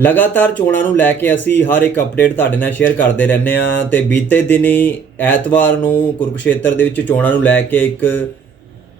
ਲਗਾਤਾਰ ਚੋਣਾਂ ਨੂੰ ਲੈ ਕੇ ਅਸੀਂ ਹਰ ਇੱਕ ਅਪਡੇਟ ਤੁਹਾਡੇ ਨਾਲ ਸ਼ੇਅਰ ਕਰਦੇ ਰਹਿੰਦੇ ਆ ਤੇ ਬੀਤੇ ਦਿਨੀ ਐਤਵਾਰ ਨੂੰ ਕੁਰਕਸ਼ੇਤਰ ਦੇ ਵਿੱਚ ਚੋਣਾਂ ਨੂੰ ਲੈ ਕੇ ਇੱਕ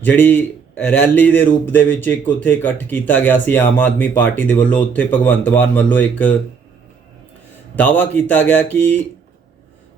ਜਿਹੜੀ ਰੈਲੀ ਦੇ ਰੂਪ ਦੇ ਵਿੱਚ ਇੱਕ ਉੱਥੇ ਇਕੱਠ ਕੀਤਾ ਗਿਆ ਸੀ, ਆਮ ਆਦਮੀ ਪਾਰਟੀ ਦੇ ਵੱਲੋਂ, ਉੱਥੇ ਭਗਵੰਤ ਮਾਨ ਵੱਲੋਂ ਇੱਕ ਦਾਵਾ ਕੀਤਾ ਗਿਆ ਕਿ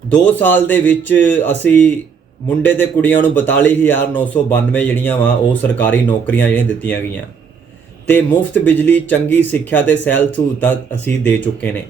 2 ਸਾਲ ਦੇ ਵਿੱਚ ਅਸੀਂ ਮੁੰਡੇ ਤੇ ਕੁੜੀਆਂ ਨੂੰ 42992 ਜਿਹੜੀਆਂ ਵਾ, ਉਹ ਸਰਕਾਰੀ ਨੌਕਰੀਆਂ ਜਿਹੜੀਆਂ ਦਿੱਤੀਆਂ ਗਈਆਂ। ਤੇ ਮੁਫਤ ਬਿਜਲੀ ਚੰਗੀ ਸਿੱਖਿਆ ਤੇ ਸੈਲ ਸਹੂਲਤਾਂ ਅਸੀਂ ਦੇ ਚੁੱਕੇ ਨੇ।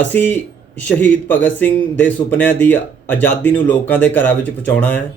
ਅਸੀਂ ਸ਼ਹੀਦ ਭਗਤ ਸਿੰਘ ਦੇ ਸੁਪਨਿਆਂ ਦੀ ਆਜ਼ਾਦੀ ਨੂੰ ਲੋਕਾਂ ਦੇ ਘਰਾਂ ਵਿੱਚ ਪਹੁੰਚਾਉਣਾ ਹੈ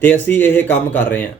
ਤੇ ਅਸੀਂ ਇਹ ਕੰਮ ਕਰ ਰਹੇ ਹਾਂ।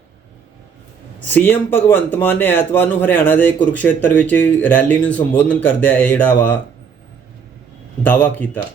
ਸੀਐਮ ਭਗਵੰਤ ਮਾਨ ਨੇ ਐਤਵਾਰ ਨੂੰ ਹਰਿਆਣਾ ਦੇ ਕੁਰੂਕਸ਼ੇਤਰ ਵਿੱਚ ਰੈਲੀ ਨੂੰ ਸੰਬੋਧਨ ਕਰਦਿਆਂ ਇਹ ਜਿਹੜਾ ਵਾ ਦਾਵਾ ਕੀਤਾ।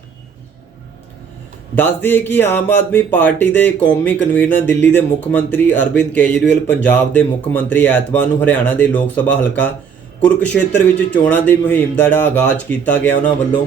ਦੱਸ ਦਈਏ ਕਿ ਆਮ ਆਦਮੀ ਪਾਰਟੀ ਦੇ ਕੌਮੀ ਕਨਵੀਨਰ ਦਿੱਲੀ ਦੇ ਮੁੱਖ ਮੰਤਰੀ ਅਰਵਿੰਦ ਕੇਜਰੀਵਾਲ ਪੰਜਾਬ ਦੇ ਮੁੱਖ ਮੰਤਰੀ ਐਤਵਾਰ ਨੂੰ ਹਰਿਆਣਾ ਦੇ ਲੋਕ ਸਭਾ ਹਲਕਾ ਕੁਰਕਸ਼ੇਤਰ ਵਿੱਚ ਚੋਣਾਂ ਦੀ ਮੁਹਿੰਮ ਦਾ ਜਿਹੜਾ ਆਗਾਜ਼ ਕੀਤਾ ਗਿਆ ਉਹਨਾਂ ਵੱਲੋਂ।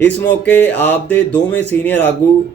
ਇਸ ਮੌਕੇ ਆਪ ਦੇ ਦੋਵੇਂ ਸੀਨੀਅਰ ਆਗੂ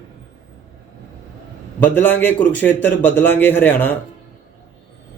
ਬਦਲਾਂਗੇ ਕੁਰਕਸ਼ੇਤਰ, ਬਦਲਾਂਗੇ ਹਰਿਆਣਾ।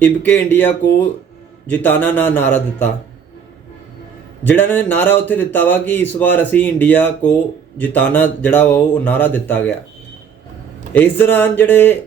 ਇਬਕੇ ਇੰਡੀਆ ਕੋ ਜਿਤਾਨਾ ਨਾ ਨਾਰਾ ਦਿੱਤਾ। ਜਿਹੜਾ ਇਹਨਾਂ ਨੇ ਨਾਰਾ ਉੱਥੇ ਦਿੱਤਾ ਵਾ ਕਿ ਇਸ ਵਾਰ ਅਸੀਂ ਇੰਡੀਆ ਕੋ ਜਿਤਾਨਾ ਜਿਹੜਾ ਵਾ ਉਹ ਨਾਰਾ ਦਿੱਤਾ ਗਿਆ। ਇਸ ਦੌਰਾਨ ਜਿਹੜੇ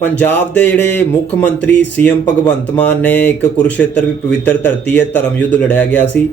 ਪੰਜਾਬ ਦੇ ਜਿਹੜੇ ਮੁੱਖ ਮੰਤਰੀ ਸੀਐਮ ਭਗਵੰਤ ਮਾਨ ਨੇ ਇੱਕ ਕੁਰੂਕਸ਼ੇਤਰ ਵੀ ਪਵਿੱਤਰ ਧਰਤੀ ਹੈ, ਧਰਮ ਯੁੱਧ ਲੜਿਆ ਗਿਆ ਸੀ।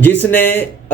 ਜਿਸ ਨੇ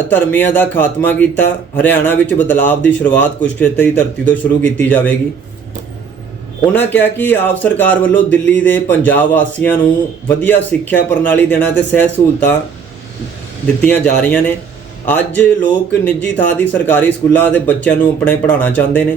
ਅਧਰਮੀਆਂ ਦਾ ਖਾਤਮਾ ਕੀਤਾ, ਹਰਿਆਣਾ ਵਿੱਚ ਬਦਲਾਵ ਦੀ ਸ਼ੁਰੂਆਤ ਕੁਰੂਕਸ਼ੇਤਰ ਦੀ ਧਰਤੀ ਤੋਂ ਸ਼ੁਰੂ ਕੀਤੀ ਜਾਵੇਗੀ। ਉਹਨਾਂ ਕਿਹਾ ਕਿ ਆਪ ਸਰਕਾਰ ਵੱਲੋਂ ਦਿੱਲੀ ਦੇ ਪੰਜਾਬ ਵਾਸੀਆਂ ਨੂੰ ਵਧੀਆ ਸਿੱਖਿਆ ਪ੍ਰਣਾਲੀ ਦੇਣਾ ਤੇ ਸਿਹਤ ਸਹੂਲਤਾਂ ਦਿੱਤੀਆਂ ਜਾ ਰਹੀਆਂ ਨੇ। ਅੱਜ ਲੋਕ ਨਿੱਜੀ ਥਾਂ ਦੀ ਸਰਕਾਰੀ ਸਕੂਲਾਂ ਦੇ ਬੱਚਿਆਂ ਨੂੰ ਆਪਣੇ ਪੜ੍ਹਾਉਣਾ ਚਾਹੁੰਦੇ ਨੇ।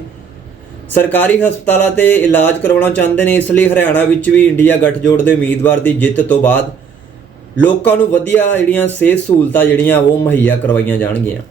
ਸਰਕਾਰੀ ਹਸਪਤਾਲਾਂ ਤੇ ਇਲਾਜ ਕਰਵਾਉਣਾ ਚਾਹੁੰਦੇ ਨੇ, ਇਸ ਲਈ ਹਰਿਆਣਾ ਵਿੱਚ ਵੀ ਇੰਡੀਆ ਗੱਠਜੋੜ ਦੇ ਉਮੀਦਵਾਰ ਦੀ ਜਿੱਤ ਤੋਂ ਬਾਅਦ ਲੋਕਾਂ ਨੂੰ ਵਧੀਆ ਜਿਹੜੀਆਂ ਸਿਹਤ ਸਹੂਲਤਾਂ ਜਿਹੜੀਆਂ ਉਹ ਮੁਹੱਈਆ ਕਰਵਾਈਆਂ ਜਾਣਗੀਆਂ।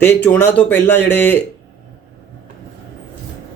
ਤੇ ਚੋਣਾਂ ਤੋਂ ਪਹਿਲਾਂ ਜਿਹੜੇ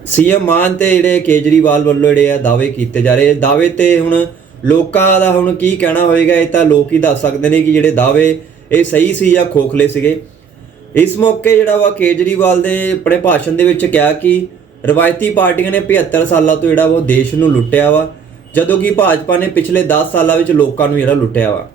ਸੀਐਮ ਮਾਨ ਤੇ ਜਿਹੜੇ ਕੇਜਰੀਵਾਲ ਵੱਲੋਂ ਜਿਹੜੇ ਆ ਦਾਅਵੇ ਕੀਤੇ ਜਾ ਰਹੇ ਦਾਅਵੇ ਤੇ ਹੁਣ ਲੋਕਾਂ ਦਾ ਹੁਣ ਕੀ ਕਹਿਣਾ ਹੋਏਗਾ, ਇਹ ਤਾਂ ਲੋਕ ਹੀ ਦੱਸ ਸਕਦੇ ਨੇ ਕਿ ਜਿਹੜੇ ਦਾਅਵੇ ਇਹ ਸਹੀ ਸੀ ਜਾਂ ਖੋਖਲੇ ਸੀਗੇ। ਇਸ ਮੌਕੇ ਜਿਹੜਾ ਵਾ ਕੇਜਰੀਵਾਲ ਦੇ ਆਪਣੇ ਭਾਸ਼ਣ ਦੇ ਵਿੱਚ ਕਿਹਾ ਕਿ ਰਵਾਇਤੀ ਪਾਰਟੀਆਂ ਨੇ 75 ਸਾਲਾਂ ਤੋਂ ਜਿਹੜਾ ਵਾ ਉਹ ਦੇਸ਼ ਨੂੰ ਲੁੱਟਿਆ ਵਾ, ਜਦੋਂ ਕਿ ਭਾਜਪਾ ਨੇ ਪਿਛਲੇ 10 ਸਾਲਾਂ ਵਿੱਚ ਲੋਕਾਂ ਨੂੰ ਜਿਹੜਾ ਲੁੱਟਿਆ ਵਾ।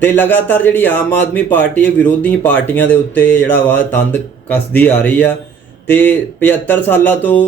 ਤੇ ਲਗਾਤਾਰ ਜਿਹੜੀ ਆਮ ਆਦਮੀ ਪਾਰਟੀ ਹੈ, ਵਿਰੋਧੀ ਪਾਰਟੀਆਂ ਦੇ ਉੱਤੇ ਜਿਹੜਾ ਵਾ ਤੰਦ ਕੱਸਦੀ ਆ ਰਹੀ ਆ। ਤੇ 75 ਸਾਲਾਂ ਤੋਂ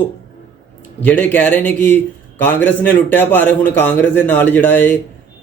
ਜਿਹੜੇ ਕਹਿ ਰਹੇ ਨੇ ਕਿ ਕਾਂਗਰਸ ਨੇ ਲੁੱਟਿਆ, ਪਰ ਹੁਣ ਕਾਂਗਰਸ ਦੇ ਨਾਲ ਜਿਹੜਾ ਇਹ,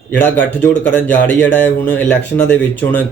ਜਿਹੜਾ ਗੱਠਜੋੜ ਕਰਨ ਜਾ ਰਹੀ ਹੈ, ਜਿਹੜਾ ਇਹ ਹੁਣ ਇਲੈਕਸ਼ਨਾਂ ਦੇ ਵਿੱਚ ਹੁਣ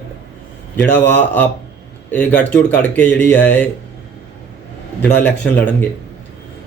ਜਿਹੜਾ ਵਾ ਆਪ, ਇਹ ਗੱਠਜੋੜ ਕਰਕੇ ਜਿਹੜੀ ਹੈ ਜਿਹੜਾ ਇਲੈਕਸ਼ਨ ਲੜਨਗੇ।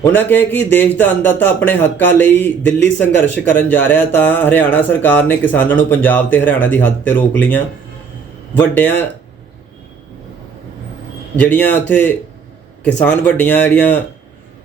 ਉਹਨਾਂ ਕਹੇ ਕਿ ਦੇਸ਼ ਦਾ ਅੰਨਦਾਤਾ ਆਪਣੇ ਹੱਕਾਂ ਲਈ ਦਿੱਲੀ ਸੰਘਰਸ਼ ਕਰਨ ਜਾ ਰਿਹਾ, ਤਾਂ ਹਰਿਆਣਾ ਸਰਕਾਰ ਨੇ ਕਿਸਾਨਾਂ ਨੂੰ ਪੰਜਾਬ ਤੇ ਹਰਿਆਣਾ ਦੀ ਹੱਦ ਤੇ ਰੋਕ ਲਈਆਂ। ਵੱਡਿਆਂ ਜਿਹੜੀਆਂ ਉੱਥੇ ਕਿਸਾਨ ਵੱਡੀਆਂ ਜਿਹੜੀਆਂ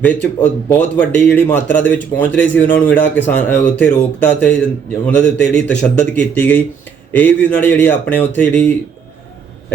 ਵਿੱਚ ਬਹੁਤ ਵੱਡੀ ਜਿਹੜੀ ਮਾਤਰਾ ਦੇ ਵਿੱਚ ਪਹੁੰਚ ਰਹੇ ਸੀ, ਉਹਨਾਂ ਨੂੰ ਜਿਹੜਾ ਕਿਸਾਨ ਉੱਥੇ ਰੋਕਤਾ ਤੇ ਉਹਨਾਂ ਦੇ ਉੱਤੇ ਜਿਹੜੀ ਤਸ਼ੱਦਦ ਕੀਤੀ ਗਈ। ਇਹ ਵੀ ਉਹਨਾਂ ਨੇ ਜਿਹੜੀ ਆਪਣੇ ਉੱਥੇ ਜਿਹੜੀ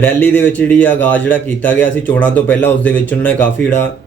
ਰੈਲੀ ਦੇ ਵਿੱਚ ਜਿਹੜੀ ਆਗਾਜ਼ ਜਿਹੜਾ ਕੀਤਾ ਗਿਆ ਸੀ, ਚੋਣਾਂ ਤੋਂ ਪਹਿਲਾਂ ਉਸ ਦੇ ਵਿੱਚ ਉਹਨਾਂ ਨੇ ਕਾਫੀ ਜਿਹੜਾ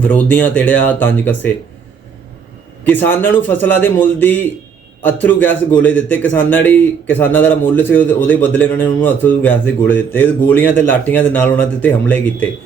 ਵਿਰੋਧੀਆਂ ਤੇ ਜਿਹੜਾ ਤੰਜ ਕੱਸੇ। ਕਿਸਾਨਾਂ ਨੂੰ ਫਸਲਾਂ ਦੇ ਮੁੱਲ ਦੀ ਅਥਰੂ ਗੈਸ ਗੋਲੇ ਦਿੱਤੇ। ਕਿਸਾਨਾਂ ਦੀ, ਕਿਸਾਨਾਂ ਦਾ ਮੁੱਲ ਸੀ, ਉਹਦੇ- ਉਹਦੇ ਬਦਲੇ ਉਹਨਾਂ ਨੇ ਉਹਨੂੰ ਅਥਰੂ ਗੈਸ ਦੇ ਗੋਲੇ ਦਿੱਤੇ। ਗੋਲੀਆਂ ਤੇ ਲਾਠੀਆਂ ਦੇ ਨਾਲ ਉਹਨਾਂ ਦੇ ਉੱਤੇ ਹਮਲੇ ਕੀਤੇ।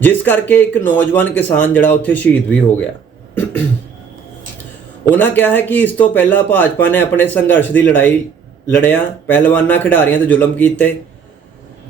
ਜਿਸ ਕਰਕੇ ਇੱਕ ਨੌਜਵਾਨ ਕਿਸਾਨ ਜਿਹੜਾ ਉੱਥੇ ਸ਼ਹੀਦ ਵੀ ਹੋ ਗਿਆ। ਉਹਨਾਂ ਕਿਹਾ ਹੈ ਕਿ ਇਸ ਤੋਂ ਪਹਿਲਾਂ ਭਾਜਪਾ ਨੇ ਆਪਣੇ ਸੰਘਰਸ਼ ਦੀ ਲੜਾਈ ਲੜਿਆ, ਪਹਿਲਵਾਨਾਂ, ਖਿਡਾਰੀਆਂ ਤੇ ਜ਼ੁਲਮ ਕੀਤੇ।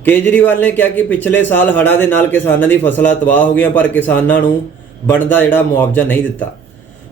ਕੇਜਰੀਵਾਲ ਨੇ ਕਿਹਾ ਕਿ ਪਿਛਲੇ ਸਾਲ ਹੜ੍ਹਾਂ ਦੇ ਨਾਲ ਕਿਸਾਨਾਂ ਦੀ ਫਸਲਾਂ ਤਬਾਹ ਹੋ ਗਈਆਂ, ਪਰ ਕਿਸਾਨਾਂ ਨੂੰ ਬਣਦਾ ਜਿਹੜਾ ਮੁਆਵਜ਼ਾ ਨਹੀਂ ਦਿੱਤਾ।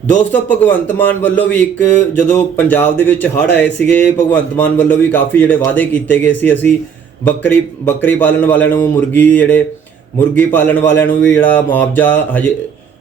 ਦੋਸਤੋ, ਭਗਵੰਤ ਮਾਨ ਵੱਲੋਂ ਵੀ ਇੱਕ ਜਦੋਂ ਪੰਜਾਬ ਦੇ ਵਿੱਚ ਹੜ੍ਹ ਆਏ ਸੀਗੇ, ਭਗਵੰਤ ਮਾਨ ਵੱਲੋਂ ਵੀ ਕਾਫੀ ਜਿਹੜੇ ਵਾਅਦੇ ਕੀਤੇ ਗਏ ਸੀ। ਅਸੀਂ ਬੱਕਰੀ ਬੱਕਰੀ ਪਾਲਣ ਵਾਲਿਆਂ ਨੂੰ, ਮੁਰਗੀ ਜਿਹੜੇ ਮੁਰਗੀ ਪਾਲਣ ਵਾਲਿਆਂ ਨੂੰ ਵੀ ਜਿਹੜਾ ਮੁਆਵਜ਼ਾ ਹਜੇ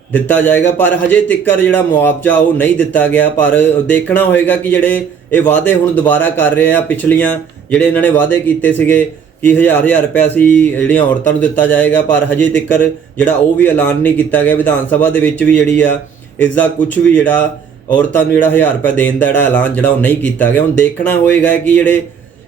ਦਿੱਤਾ ਜਾਏਗਾ, ਪਰ ਹਜੇ ਤੱਕਰ ਜਿਹੜਾ ਮੁਆਵਜ਼ਾ ਉਹ ਨਹੀਂ ਦਿੱਤਾ ਗਿਆ, ਪਰ ਦੇਖਣਾ ਹੋਏਗਾ ਕਿ ਜਿਹੜੇ ਇਹ ਵਾਅਦੇ ਹੁਣ ਦੁਬਾਰਾ ਕਰ ਰਹੇ ਆ, ਪਿਛਲੀਆਂ ਜਿਹੜੇ ਇਹਨਾਂ ਨੇ ਵਾਅਦੇ ਕੀਤੇ ਸੀਗੇ ਕਿ ਹਜ਼ਾਰ ਹਜ਼ਾਰ ਰੁਪਏ ਅਸੀਂ ਜਿਹੜੀਆਂ ਔਰਤਾਂ ਨੂੰ ਦਿੱਤਾ ਜਾਏਗਾ, ਪਰ ਹਜੇ ਤੱਕਰ ਜਿਹੜਾ ਉਹ ਵੀ ਐਲਾਨ ਨਹੀਂ ਕੀਤਾ ਗਿਆ, ਵਿਧਾਨ ਸਭਾ ਦੇ ਵਿੱਚ ਵੀ ਜਿਹੜੀ ਆ ਇਸ ਦਾ ਕੁਝ ਵੀ ਜਿਹੜਾ ਔਰਤਾਂ ਨੂੰ ਜਿਹੜਾ 1000 ਰੁਪਏ ਦੇਣ ਦਾ ਜਿਹੜਾ ਐਲਾਨ ਜਿਹੜਾ ਉਹ ਨਹੀਂ ਕੀਤਾ ਗਿਆ। ਹੁਣ ਦੇਖਣਾ ਹੋਏਗਾ ਕਿ ਜਿਹੜੇ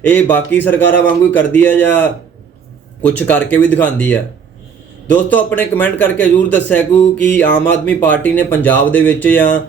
ਇਹ ਬਾਕੀ ਸਰਕਾਰਾਂ ਵਾਂਗੂ ਕਰਦੀ ਆ ਜਾਂ ਕੁਝ ਕਰਕੇ ਵੀ ਦਿਖਾਉਂਦੀ ਆ। ਦੋਸਤੋ, ਆਪਣੇ ਕਮੈਂਟ ਕਰਕੇ ਜਰੂਰ ਦੱਸਿਆ ਕਰੋ ਕਿ ਆਮ ਆਦਮੀ ਪਾਰਟੀ ਨੇ ਪੰਜਾਬ ਦੇ ਵਿੱਚ ਜਾਂ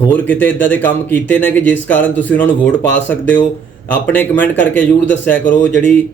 ਹੋਰ ਕਿਤੇ ਇਦਾਂ ਦੇ ਕੰਮ ਕੀਤੇ ਨੇ ਕਿ ਜਿਸ ਕਾਰਨ ਤੁਸੀਂ ਉਹਨਾਂ ਨੂੰ ਵੋਟ ਪਾ ਸਕਦੇ ਹੋ। ਆਪਣੇ ਕਮੈਂਟ ਕਰਕੇ ਜਰੂਰ ਦੱਸਿਆ ਕਰੋ ਜਿਹੜੀ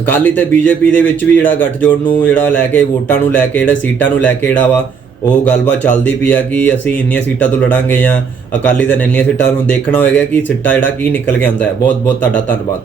ਅਕਾਲੀ ਤੇ ਬੀਜੇਪੀ ਦੇ ਵਿੱਚ ਵੀ ਜਿਹੜਾ ਗੱਠਜੋੜ ਨੂੰ, ਜਿਹੜਾ ਲੈ ਕੇ ਵੋਟਾਂ ਨੂੰ ਲੈ ਕੇ, ਜਿਹੜਾ ਸੀਟਾਂ ਨੂੰ ਲੈ ਕੇ ਜਿਹੜਾ ਵਾ, ਉਹ ਗੱਲਬਾਤ ਚੱਲਦੀ ਪਈ ਆ ਕਿ ਅਸੀਂ ਇੰਨੀਆਂ ਸੀਟਾਂ ਤੋਂ ਲੜਾਂਗੇ ਜਾਂ ਅਕਾਲੀ ਦਲ ਇੰਨੀਆਂ ਸੀਟਾਂ ਨੂੰ ਦੇਖਣਾ ਹੋਏਗਾ ਕਿ ਸਿੱਟਾ ਜਿਹੜਾ ਕੀ ਨਿਕਲ ਕੇ ਆਉਂਦਾ ਹੈ। ਬਹੁਤ ਬਹੁਤ ਤੁਹਾਡਾ ਧੰਨਵਾਦ।